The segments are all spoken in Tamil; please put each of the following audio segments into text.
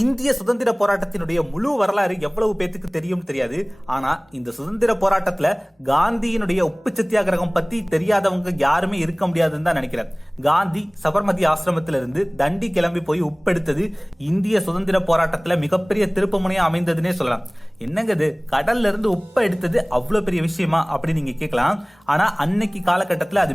இந்திய சுதந்திர போராட்டத்தினுடைய முழு வரலாறு எவ்வளவு பேத்துக்கு தெரியும் தெரியாது. ஆனா இந்த சுதந்திர போராட்டத்துல காந்தியினுடைய உப்பு சத்தியாகிரகம் பத்தி தெரியாதவங்க யாருமே இருக்க முடியாதுன்னு தான் நினைக்கிறேன். காந்தி சபர்மதி ஆசிரமத்திலிருந்து தண்டி கிளம்பி போய் உப்பெடுத்தது இந்திய சுதந்திர போராட்டத்துல மிகப்பெரிய திருப்புமுனையா அமைந்ததுன்னே சொல்லலாம். என்னங்கது? கடல்ல இருந்து உப்பை எடுத்தது அவ்வளோ பெரிய விஷயமா? அப்படின்னு நீங்க கேட்கலாம். ஆனா அன்னைக்கு காலகட்டத்தில் அது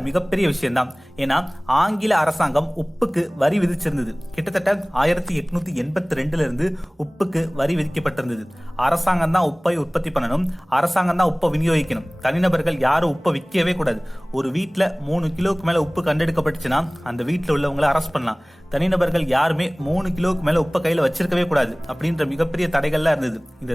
மிகப்பெரிய விஷயம்தான். ஏன்னா ஆங்கில அரசாங்கம் உப்புக்கு வரி விதிச்சிருந்தது. கிட்டத்தட்ட ஆயிரத்தி எட்நூத்தி எண்பத்தி ரெண்டுல இருந்து உப்புக்கு வரி விதிக்கப்பட்டிருந்தது. அரசாங்கம் தான் உப்பை உற்பத்தி பண்ணணும். அரசாங்கம் தான் உப்பை விநியோகிக்கணும். தனிநபர்கள் யாரும் உப்பை விற்கவே கூடாது. ஒரு வீட்டில் மூணு கிலோவுக்கு மேல உப்பு கண்டெடுக்கப்பட்டுச்சுன்னா அந்த வீட்டில் உள்ளவங்களை அரெஸ்ட் பண்ணலாம். தனிநபர்கள் யாருமே மூணு கிலோவுக்கு மேல உப்பை கையில வச்சிருக்கவே கூடாது அப்படின்ற மிகப்பெரிய தடைகள்லாம் இருந்தது. இந்த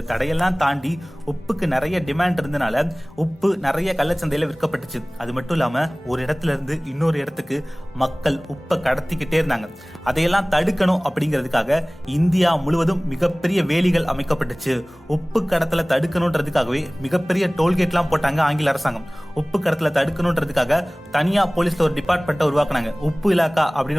தடையெல்லாம் தாண்டி உப்புக்கு நிறைய டிமாண்ட் இருந்தனால உப்பு நிறைய கள்ளச்சந்தையில விற்கப்பட்டுச்சு. அது மட்டும் இல்லாம ஒரு இடத்துல இருந்து இன்னொரு இடத்துக்கு மக்கள் உப்பை கடத்திக்கிட்டே இருந்தாங்க. அதையெல்லாம் தடுக்கணும் அப்படிங்கிறதுக்காக இந்தியா முழுவதும் மிகப்பெரிய வேலிகள் அமைக்கப்பட்டுச்சு. உப்பு கடத்தல தடுக்கணுன்றதுக்காகவே மிகப்பெரிய டோல்கேட்லாம் போட்டாங்க ஆங்கில அரசாங்கம். உப்பு கடத்தல தடுக்கணுன்றதுக்காக தனியா போலீஸ்ல ஒரு டிபார்ட்மெண்ட்டை உருவாக்குனாங்க. உப்பு இலாக்கா அப்படின்னு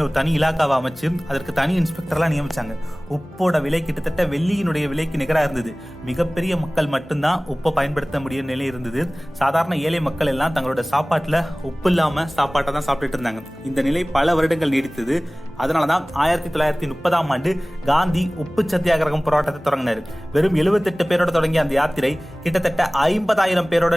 ஒரு தனி இலாக்காவை அமைச்சு அதற்கு தனி இன்ஸ்பெக்டர்லாம் நியமிச்சாங்க. உப்போட விலை கிட்டத்தட்ட வெள்ளியினுடைய விலைக்கு நிகராக இருந்தது. மிகப்பெரிய மக்கள் மட்டும்தான் உப்பை பயன்படுத்த முடியும் நிலை இருந்தது. சாதாரண ஏழை மக்கள் எல்லாம் தங்களோட சாப்பாட்டில் உப்பு இல்லாமல் சாப்பாட்டை தான் சாப்பிட்டுட்டு இருந்தாங்க. இந்த நிலை பல வருடங்கள் நீடித்தது. அதனால தான் ஆயிரத்தி தொள்ளாயிரத்தி முப்பதாம் ஆண்டு காந்தி உப்பு சத்தியாகிரகம் போராட்டத்தை தொடங்கினார். வெறும் 78 பேரோட தொடங்கிய அந்த யாத்திரை கிட்டத்தட்ட ஐம்பதாயிரம் பேரோட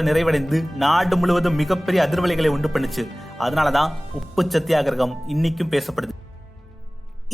நிறைவடைந்து நாடு முழுவதும் மிகப்பெரிய அதிர்வலைகளை உண்டு பண்ணுச்சு. அதனாலதான் உப்பு சத்தியாகிரகம் இன்னைக்கும் பேசப்படுது.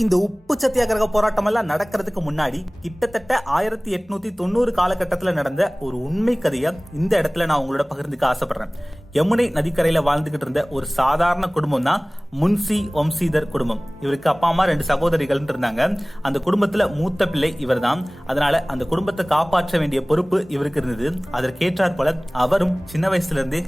இந்த உப்பு சத்தியாகிரக போராட்டம் எல்லாம் நடக்கிறதுக்கு முன்னாடி கிட்டத்தட்ட ஆயிரத்தி எட்நூத்தி தொண்ணூறு காலகட்டத்தில் நடந்த ஒரு உண்மை கதையை இந்த இடத்துல நான் உங்களோட பகிர்ந்துக்க ஆசைப்படுறேன். யமுனை நதிக்கரையில வாழ்ந்துகிட்டு இருந்த ஒரு சாதாரண குடும்பம் தான் முன்சி வம்சீதர் குடும்பம். இவருக்கு அப்பா அம்மா ரெண்டு சகோதரிகள் இருந்தாங்க. அந்த குடும்பத்துல மூத்த பிள்ளை இவர் தான் அதனால அந்த குடும்பத்தை காப்பாற்ற வேண்டிய பொறுப்பு இவருக்கு இருந்தது. அதற்கேற்றாற் போல அவரும் சின்ன வயசுல இருந்தே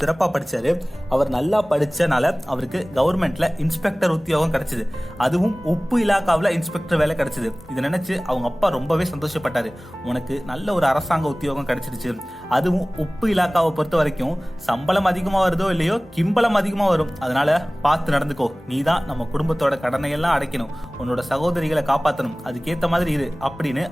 சிறப்பா படிச்சாரு. அவர் நல்லா படிச்சனால அவருக்கு கவர்மெண்ட்ல இன்ஸ்பெக்டர் உத்தியோகம் கிடைச்சது. அதுவும் உப்பு இலாக்காவில் இன்ஸ்பெக்டர் வேலை கிடைச்சது. இதை நினைச்சு அவங்க அப்பா ரொம்பவே சந்தோஷப்பட்டாரு. உனக்கு நல்ல ஒரு அரசாங்க உத்தியோகம் கிடைச்சிருச்சு. அதுவும் உப்பு இலாக்காவை பொறுத்த வரைக்கும் சம்பளம் அதிகம் வருதோ இல்லையோ கிம்பளம் அதிகமா வரும். அதனால பார்த்து நடந்துக்கோ. நீ தான் நம்ம குடும்பத்தோட கடனை எல்லாம் அடைக்கணும். உன்னோட சகோதரிகளை காப்பாத்தணும். அதுக்கேத்த மாதிரி இரு அப்படின்னு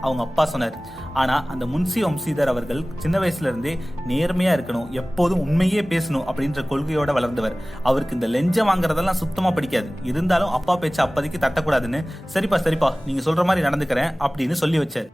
அவங்க அப்பா சொன்னார். ஆனா அந்த முன்சி வம்சீதர் அவர்கள் சின்ன வயசுல இருந்தே நேர்மையா இருக்கணும் எப்போதும் உண்மையே பேசணும் அப்படின்ற கொள்கையோட வளர்ந்தவர். அவருக்கு இந்த லெஞ்சம் வாங்குறதெல்லாம் சுத்தமா பிடிக்காது. இருந்தாலும் அப்பா பேச்சு அப்போதைக்கு தட்டக்கூடாதுன்னு சரிப்பா சரிப்பா நீங்க சொல்ற மாதிரி நடந்துக்கிறேன் அப்படின்னு சொல்லி வச்சார்.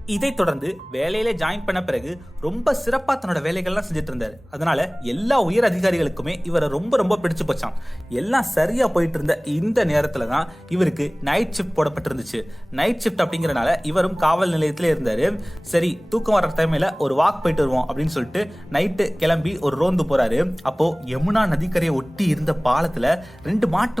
இதை தொடர்ந்து வேலையில ஜாயின் பண்ண பிறகு ரொம்ப சிறப்பாக தன்னோட வேலைகள்லாம் செஞ்சுட்டு இருந்தாரு. அதனால எல்லா உயர் அதிகாரிகளுக்குமே இவரை ரொம்ப ரொம்ப பிடிச்சு போச்சான் எல்லாம் சரியா போயிட்டு இருந்த இந்த நேரத்துல தான் இவருக்கு நைட் ஷிஃப்ட் போடப்பட்டிருந்துச்சு. நைட் ஷிஃப்ட் அப்படிங்கறனால இவரும் காவல் நிலையத்துல இருந்தாரு. சரி தூக்கம் வர டைமில் ஒரு வாக் போயிட்டு வருவோம் அப்படின்னு சொல்லிட்டு நைட்டு கிளம்பி ஒரு ரோந்து போறாரு. அப்போ யமுனா நதிக்கரையை ஒட்டி இருந்த பாலத்துல ரெண்டு மாட்டு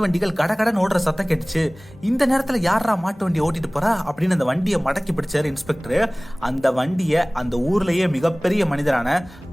வண்டிகள் கடகடன் ஓடுற சத்தம் கேட்டுச்சு. இந்த நேரத்துல யாரா மாட்டு வண்டியை ஓட்டிட்டு போறா அப்படின்னு அந்த வண்டியை மடக்கி பிடிச்சாரு இன்ஸ்பெக்டர் அந்த வண்டியை அந்த ஊர்லேயே மிகப்பெரிய மனிதரான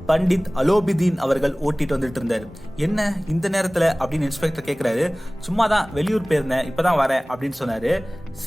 பண்டித் அலோபிதீன் அவர்கள் ஓட்டிட்டு வந்துட்டு இருந்தார். என்ன? இந்த நேரத்தில்? அப்படின்னு இன்ஸ்பெக்டர் கேட்குறாரு சும்மா தான் வெளியூர் போயிருந்தேன். இப்பதான் வரேன் அப்படின்னு சொன்னார்.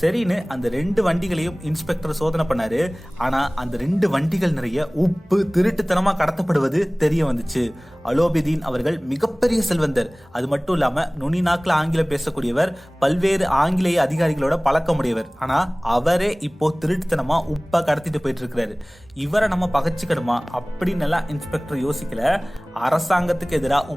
சரின்னு அந்த ரெண்டு வண்டிகளையும் இன்ஸ்பெக்டர் சோதனை பண்ணார். ஆனால் அந்த ரெண்டு வண்டிகள் நிறைய உப்பு திருட்டுத்தனமாக கடத்தப்படுவது தெரிய வந்துச்சு. அலோபிதீன் அவர்கள் மிகப்பெரிய செல்வந்தர். அது மட்டும் இல்லாமல் நுனி நாக்கில் ஆங்கிலம் பேசக்கூடியவர் பல்வேறு ஆங்கிலேய அதிகாரிகளோட பழக்கமுடையவர். ஆனால் அவரே இப்போ திருட்டுத்தனமாக உப்பை கடத்திட்டு போயிட்டு இருக்கிறாரு. இவரை நம்ம பகச்சிக்கணுமா? அப்படின்னு எல்லாம் இன்ஸ்பெக்டர் யோசிக்கல. அரசாங்கத்துக்கு எதிராக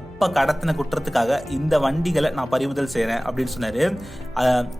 உப்பை கடத்தின குற்றத்துக்காக இந்த வண்டிகளை நான் பறிமுதல் செய்கிறேன் அப்படின்னு சொன்னாரு.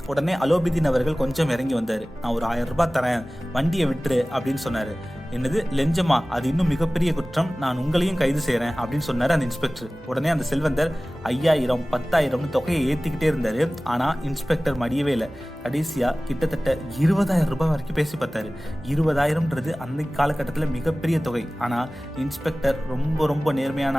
உடனே அலோபிதீன் அவர்கள் கொஞ்சம் இறங்கி வந்தார். நான் ஒரு ஆயிரம் ரூபாய் தரேன். வண்டியை விட்டுரு அப்படின்னு சொன்னாரு. என்னது லெஞ்சமா? அது இன்னும் மிகப்பெரிய குற்றம். நான் உங்களையும் கைது செய்கிறேன் அப்படின்னு சொன்னார் அந்த இன்ஸ்பெக்டர். உடனே அந்த செல்வந்தர் ஐயாயிரம் பத்தாயிரம்னு தொகையை ஏற்றிக்கிட்டே இருந்தார். ஆனால் இன்ஸ்பெக்டர் மடியவே இல்லை. கடைசியாக கிட்டத்தட்ட இருபதாயிரம் ரூபாய் வரைக்கும் பேசி பார்த்தாரு. இருபதாயிரம்ன்றது அந்த காலகட்டத்தில் மிகப்பெரிய தொகை. ஆனால் இன்ஸ்பெக்டர் ரொம்ப ரொம்ப நேர்மையான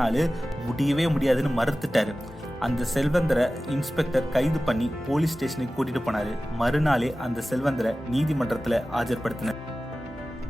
ஆள். முடியவே முடியாதுன்னு மறுத்துட்டார். அந்த செல்வந்தரை இன்ஸ்பெக்டர் கைது பண்ணி போலீஸ் ஸ்டேஷனுக்கு கூட்டிட்டு போனாரு. மறுநாளே அந்த செல்வந்தரை நீதிமன்றத்தில் ஆஜர்படுத்தினார்.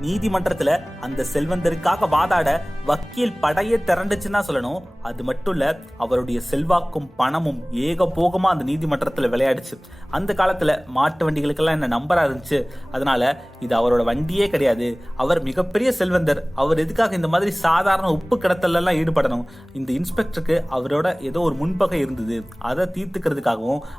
நீதிமன்றத்தில் அந்த செல்வந்தருக்காக வாதாட வக்கீல் படையே திரண்டுச்சுன்னா சொல்லணும். அது மட்டும் இல்ல அவருடைய செல்வாக்கும் பணமும் ஏகபோகமா அந்த நீதிமன்றத்துல விளையாடுச்சு. அந்த காலத்துல மாட்டு வண்டிகளுக்கெல்லாம் என்ன நம்பரா இருந்துச்சு. அதனால இது அவரோட வண்டியே கிடையாது. அவர் மிகப்பெரிய செல்வந்தர். அவர் எதுக்காக இந்த மாதிரி சாதாரண உப்பு கடத்தல்ல எல்லாம் ஈடுபடணும்? இந்த இன்ஸ்பெக்டருக்கு அவரோட ஏதோ ஒரு முன்பகை இருந்தது. அதை தீர்த்துக்கிறதுக்காகவும்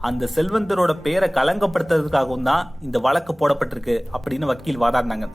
அந்த செல்வந்தரோட பேரை களங்கப்படுத்துறதுக்காகவும் தான் இந்த வழக்கு போடப்பட்டிருக்கு அப்படின்னு வக்கீல் வாதாடினாங்க.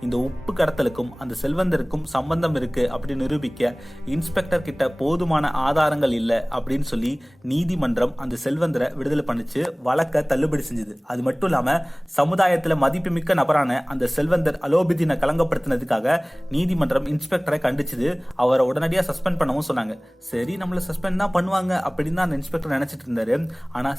இந்த உப்பு கடத்தலுக்கும் அந்த செல்வந்தருக்கும் சம்பந்தம் இருக்கு அப்படின்னு நிரூபிக்க இன்ஸ்பெக்டர் கிட்ட போதுமான ஆதாரங்கள் இல்லை அப்படின்னு சொல்லி நீதிமன்றம் அந்த செல்வந்தரை விடுதலை பண்ணிச்சு வழக்க தள்ளுபடி செஞ்சது. அது மட்டும் இல்லாம சமுதாயத்துல மதிப்புமிக்க நபரான அந்த செல்வந்தர் அலோபிதீனை களங்கப்படுத்தினதுக்காக நீதிமன்றம் இன்ஸ்பெக்டரை கண்டிச்சது. அவரை உடனடியாக சஸ்பெண்ட் பண்ணவும் சொன்னாங்க. சரி நம்மள சஸ்பெண்ட் தான் பண்ணுவாங்க அப்படின்னு தான் அந்த இன்ஸ்பெக்டர் நினைச்சிட்டு இருந்தாரு. ஆனா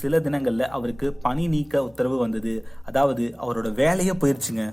சில தினங்கள்ல அவருக்கு பணி நீக்க உத்தரவு வந்தது. அதாவது அவரோட வேலையே போயிருச்சுங்க.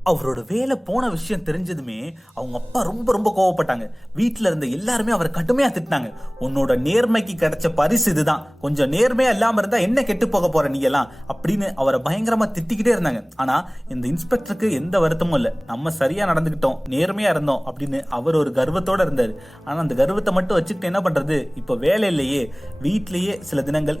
அவரோட வேலை போன விஷயம் தெரிஞ்சதுமே அவங்க அப்பா ரொம்ப ரொம்ப கோவப்பட்டாங்க. வீட்டில் இருந்த எல்லாருமே அவரை கடுமையாக திட்டினாங்க. உன்னோட நேர்மைக்கு கிடைச்ச பரிசு இதுதான். கொஞ்சம் நேர்மையாக இல்லாமல் இருந்தால் என்ன கெட்டு போக போகிற நீ எல்லாம்? அப்படின்னு அவரை பயங்கரமாக திட்டிக்கிட்டே இருந்தாங்க. ஆனால் இந்த இன்ஸ்பெக்டருக்கு எந்த வருத்தமும் இல்லை. நம்ம சரியாக நடந்துக்கிட்டோம் நேர்மையாக இருந்தோம் அப்படின்னு அவர் ஒரு கர்வத்தோடு இருந்தார். ஆனால் அந்த கர்வத்தை மட்டும் வச்சுக்கிட்டு என்ன பண்ணுறது இப்போ வேலை இல்லையே. வீட்லயே சில தினங்கள்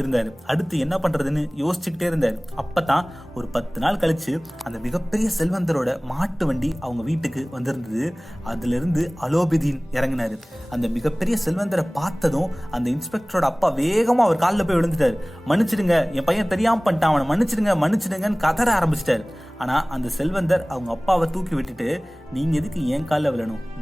இருந்தார். அடுத்து என்ன பண்ணுறதுன்னு யோசிச்சுக்கிட்டே இருந்தார். அப்போ தான் ஒரு பத்து நாள் கழித்து அந்த மிகப்பெரிய செல்வந்தரோட மாட்டு வண்டி அவங்க வீட்டுக்கு வந்திருந்தது. அதுலேருந்து அலோபிதீன் இறங்கினார். அந்த மிகப்பெரிய செல்வந்தரை பார்த்ததும் அந்த இன்ஸ்பெக்டரோட அப்பா வேகமாக அவர் காலில் போய் விழுந்துட்டார். மன்னிச்சிடுங்க என் பையன் தெரியாமல் பண்ணிட்டான். அவனை மன்னிச்சிடுங்க மன்னிச்சிடுங்கன்னு கதற ஆரம்பிச்சிட்டார். ஆனால் அந்த செல்வந்தர் அவங்க அப்பாவை தூக்கி விட்டுட்டு நீங்கள் எதுக்கு என் காலில் விழணும்?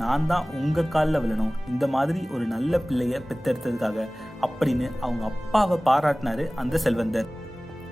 நான் தான் உங்கள் காலில் விழணும். இந்த மாதிரி ஒரு நல்ல பிள்ளையை பெற்றெடுத்ததுக்காக அப்படின்னு அவங்க அப்பாவை பாராட்டினாரு அந்த செல்வந்தர்.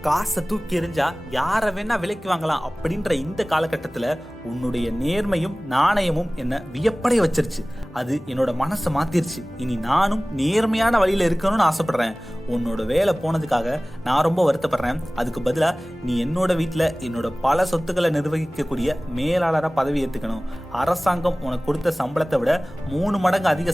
காசை தூக்கி எறிஞ்சா யாரை வேணா விலைக்கு வாங்கலாம் அப்படின்ற இந்த காலகட்டத்தில் உன்னுடைய நேர்மையும் நாணயமும் என்னை வியப்படைய வச்சிருச்சு. அது என்னோட மனசை மாத்திருச்சு. இனி நானும் நேர்மையான வழியில் இருக்கணும்னு ஆசைப்படுறேன். உன்னோட வேலை போனதுக்காக நான் ரொம்ப வருத்தப்படுறேன். அதுக்கு பதிலாக நீ என்னோட வீட்டில் என்னோட பல சொத்துக்களை நிர்வகிக்கக்கூடிய மேலாளராக பதவி ஏற்றுக்கணும் அரசாங்கம் உனக்கு கொடுத்த சம்பளத்தை விட மூணு மடங்கு அதிக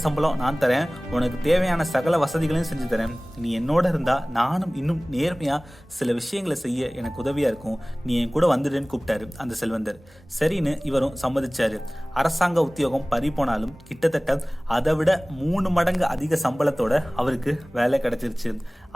சம்பளம் நான் தரேன். உனக்கு தேவையான சகல வசதிகளையும் செஞ்சு தரேன். நீ என்னோட இருந்தால் நானும் இன்னும் நேர்மையாக சில விஷயங்களை செய்ய எனக்கு உதவியாக இருக்கும். நீ என் கூட வந்துடுன்னு கூப்பிட்டாரு அந்த செல்வந்தர். சரின்னு இவரும் சம்மதிச்சாரு. அரசாங்க உத்தியோகம் பறி போனாலும் கிட்டத்தட்ட அதை விட மூணு மடங்கு அதிக சம்பளத்தோட அவருக்கு வேலை கிடைச்சிருச்சு.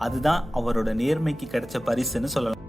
அதுதான் அவரோட நேர்மைக்கு கிடைச்ச பரிசுன்னு சொல்லலாம்.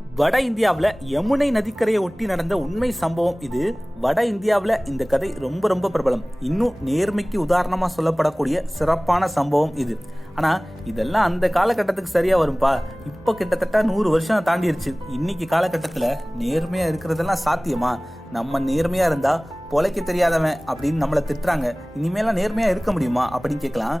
வட இந்தியாவில் யமுனை நதிக்கரையை ஒட்டி நடந்த உண்மை சம்பவம் இது. வட இந்தியாவில் இந்த கதை ரொம்ப ரொம்ப பிரபலம். இன்னும் நேர்மைக்கு உதாரணமாக சொல்லப்படக்கூடிய சிறப்பான சம்பவம் இது. ஆனால் இதெல்லாம் அந்த காலகட்டத்துக்கு சரியாக வரும்பா? இப்போ கிட்டத்தட்ட நூறு வருஷம் தாண்டிருச்சு. இன்னைக்கு காலகட்டத்தில் நேர்மையாக இருக்கிறதெல்லாம் சாத்தியமா? நம்ம நேர்மையாக இருந்தால் பொழைக்க தெரியாதவன் அப்படின்னு நம்மளை திட்டுறாங்க. இனிமேலாம் நேர்மையாக இருக்க முடியுமா? அப்படின்னு கேட்கலாம்.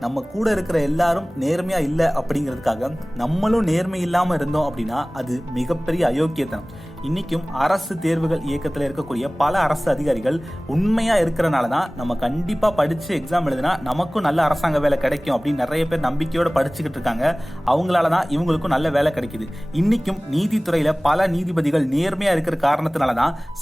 நம்ம கூட இருக்கிற எல்லாரும் நேர்மையாக இல்லை அப்படிங்கிறதுக்காக நம்மளும் நேர்மை இல்லாமல் இருந்தோம் அப்படின்னா அது மிகப்பெரிய அயோக்கியத்தனம். இன்றைக்கும் அரசு தேர்வுகள் இயக்கத்தில் இருக்கக்கூடிய பல அரசு அதிகாரிகள் உண்மையாக இருக்கிறனால தான் நம்ம கண்டிப்பாக படித்து எக்ஸாம் எழுதினா நமக்கும் நல்ல அரசாங்க வேலை கிடைக்கும் அப்படின்னு நிறைய பேர் நம்பிக்கையோடு படிச்சுக்கிட்டு இருக்காங்க. அவங்களால தான் இவங்களுக்கும் நல்ல வேலை கிடைக்குது. இன்றைக்கும் நீதித்துறையில் பல நீதிபதிகள் நேர்மையாக இருக்கிற காரணத்தினால தான்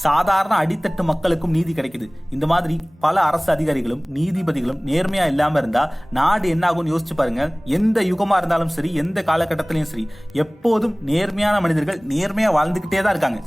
சாதாரண அடித்தட்டு மக்களுக்கும் நீதி கிடைக்குது. இந்த மாதிரி பல அரசு அதிகாரிகளும் நீதிபதிகளும் நேர்மையா இல்லாம இருந்தா நாடு என்ன ஆகும்னு யோசிச்சு பாருங்க. எந்த யுகமா இருந்தாலும் சரி எந்த காலகட்டத்திலையும் சரி எப்போதும் நேர்மையான மனிதர்கள் நேர்மையா வாழ்ந்துகிட்டே தான் இருக்காங்க.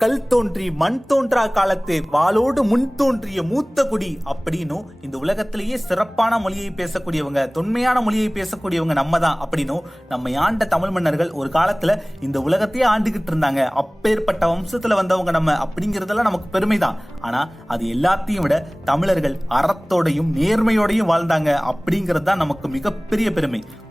கல் தோன்றி மண் தோன்றா காலத்து வாளோடு முன் தோன்றிய மூத்த குடி அப்படின்னும் இந்த உலகத்திலேயே சிறப்பான மொழியை பேசக்கூடியவங்க தொன்மையான மொழியை பேசக்கூடியவங்க நம்ம தான் அப்படின்னும் நம்ம ஆண்ட தமிழ் மன்னர்கள் ஒரு காலத்துல இந்த உலகத்தையே ஆண்டுகிட்டு இருந்தாங்க. அப்பேற்பட்ட வம்சத்துல வந்தவங்க நம்ம அப்படிங்கறதெல்லாம் நமக்கு பெருமை தான் ஆனா அது எல்லாத்தையும் விட தமிழர்கள் அறத்தோடையும் நேர்மையோடையும் வாழ்ந்தாங்க அப்படிங்கிறது தான் நமக்கு மிகப்பெரிய பெருமை.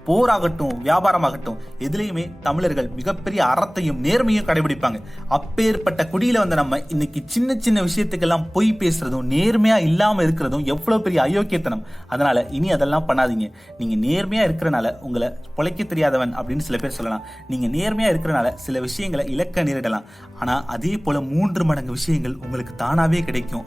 போராகட்டும் வியாபாரமாகட்டும் எதுலேயுமே தமிழர்கள் மிகப்பெரிய அறத்தையும் நேர்மையும் கடைபிடிப்பாங்க. அப்பேற்பட்ட குடியில வந்த நம்ம இன்னைக்கு சின்ன சின்ன விஷயத்துக்கெல்லாம் பொய் பேசுறதும் நேர்மையா இல்லாம இருக்கிறதும் எவ்வளவு பெரிய அயோக்கியத்தனம். அதனால இனி அதெல்லாம் பண்ணாதீங்க. நீங்க நேர்மையா இருக்கிறனால உங்களை பொழைக்க தெரியாதவன் அப்படின்னு சில பேர் சொல்லலாம். நீங்க நேர்மையா இருக்கிறனால சில விஷயங்களை இழக்க நேரிடலாம். ஆனா அதே போல மூன்று மடங்கு விஷயங்கள் உங்களுக்கு தானாவே கிடைக்கும்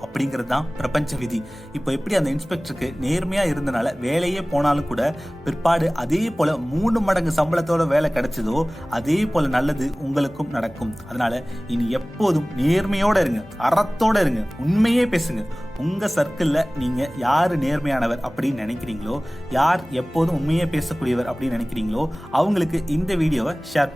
அப்படிங்கிறது தான் பிரபஞ்ச விதி. இப்போ எப்படி அந்த இன்ஸ்பெக்டருக்கு நேர்மையா இருந்தனால வேலையே போனாலும் கூட பிற்பாடு அதே போல மூணு மடங்கு சம்பளத்தோட வேலை கிடைச்சதோ அதே போல நல்லது உங்களுக்கும் நடக்கும். அதனால இனி எப்போதும் நேர்மையோட இருங்க அறத்தோட இருங்க உண்மையே பேசுங்க. உங்க சர்க்கிள்ல நீங்க யாரு நேர்மையானவர் அப்படின்னு நினைக்கிறீங்களோ யார் எப்போதும் உண்மையே பேசக்கூடியவர் அப்படின்னு நினைக்கிறீங்களோ அவங்களுக்கு இந்த வீடியோவை ஷேர்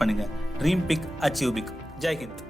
பண்ணுங்க. ட்ரீம் பிக் அச்சீவ் பிக் ஜெய்ஹிந்த்